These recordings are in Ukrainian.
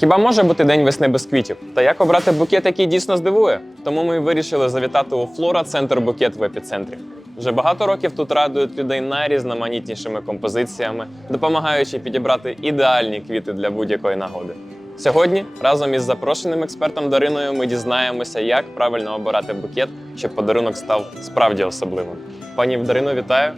Хіба може бути день весни без квітів? Та як обрати букет, який дійсно здивує? Тому ми вирішили завітати у Флора Центр Букет в епіцентрі. Вже багато років тут радують людей найрізноманітнішими композиціями, допомагаючи підібрати ідеальні квіти для будь-якої нагоди. Сьогодні разом із запрошеним експертом Дариною ми дізнаємося, як правильно обирати букет, щоб подарунок став справді особливим. Пані Дарино, вітаю!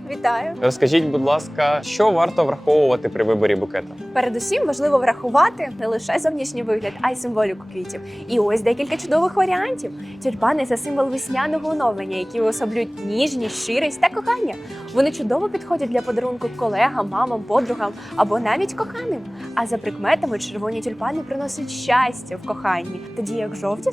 Вітаю! Розкажіть, будь ласка, що варто враховувати при виборі букета? Передусім важливо врахувати не лише зовнішній вигляд, а й символіку квітів. І ось декілька чудових варіантів. Тюльпани це символ весняного оновлення, які уособлюють ніжність, щирість та кохання. Вони чудово підходять для подарунку колегам, мамам, подругам або навіть коханим. А за прикметами червоні тюльпани приносять щастя в коханні, тоді як жовті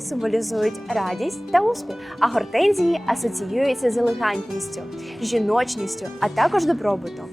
символізують радість та успіх, а гортензії асоціюються з елегантністю, жіночністю, а також добробутом.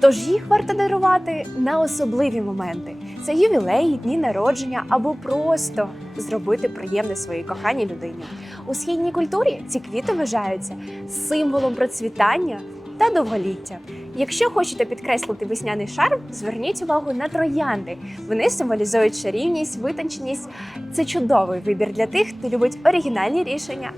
Тож їх варто дарувати на особливі моменти. Це ювілеї, дні народження або просто зробити приємне своїй коханій людині. У східній культурі ці квіти вважаються символом процвітання та довголіття. Якщо хочете підкреслити весняний шарм, зверніть увагу на троянди. Вони символізують чарівність, витонченість. Це чудовий вибір для тих, хто любить оригінальні рішення.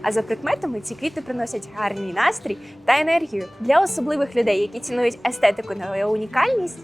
А за прикметами ці квіти приносять гарний настрій та енергію для особливих людей, які цінують естетику та унікальність.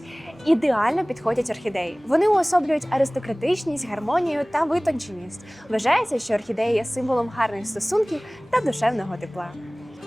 Ідеально підходять орхідеї. Вони уособлюють аристократичність, гармонію та витонченість. Вважається, що орхідея є символом гарних стосунків та душевного тепла.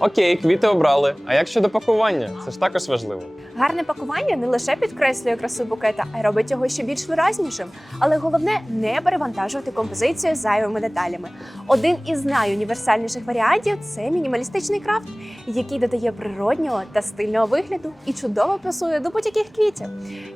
Окей, квіти обрали. А як щодо пакування? Це ж також важливо. Гарне пакування не лише підкреслює красу букета, а й робить його ще більш виразнішим. Але головне не перевантажувати композицію зайвими деталями. Один із найуніверсальніших варіантів це мінімалістичний крафт, який додає природнього та стильного вигляду і чудово пасує до будь-яких квітів.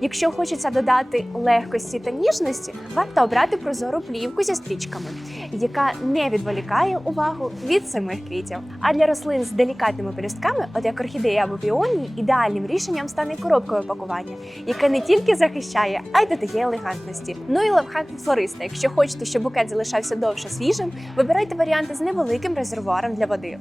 Якщо хочеться додати легкості та ніжності, варто обрати прозору плівку зі стрічками, яка не відволікає увагу від самих квітів. А для рослин з делікатними пелюстками, от як орхідеї або піонії, ідеальним рішенням стане коробкове пакування, яке не тільки захищає, а й додає елегантності. Ну і лайфхак флориста. Якщо хочете, щоб букет залишався довше свіжим, вибирайте варіанти з невеликим резервуаром для води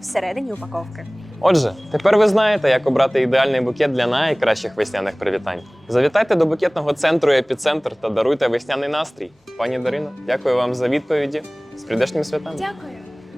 всередині упаковки. Отже, тепер ви знаєте, як обрати ідеальний букет для найкращих весняних привітань. Завітайте до букетного центру «Епіцентр» та даруйте весняний настрій. Пані Дарино, дякую вам за відповіді. З прийдешніми святами. Дякую.